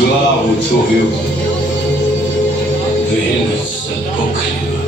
glavu tvoju venac sad pokriva.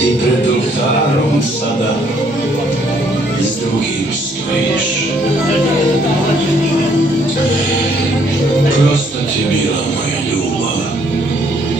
I pred oltarom sada s drugim stojiš. Prosta ti bila moja ljubav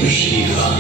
živa.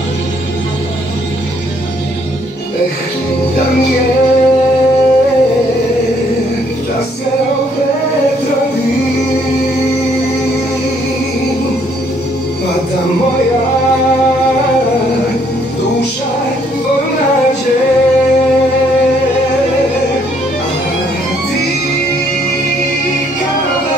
Eh, da mi je glória.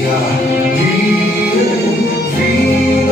Yeah, yeah, yeah.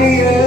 yeah.